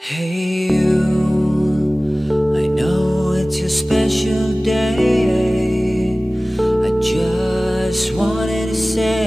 Hey you, I know it's your special day. I just wanted to say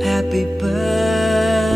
Happy birthday.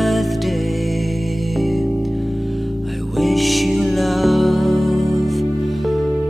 I wish you love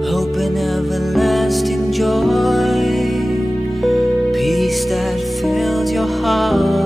Hope and everlasting joy Peace that fills your heart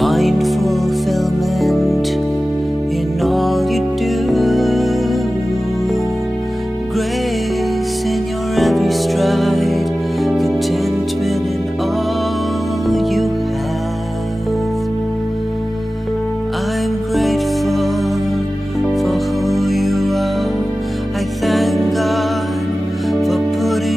find fulfillment.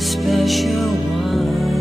special one.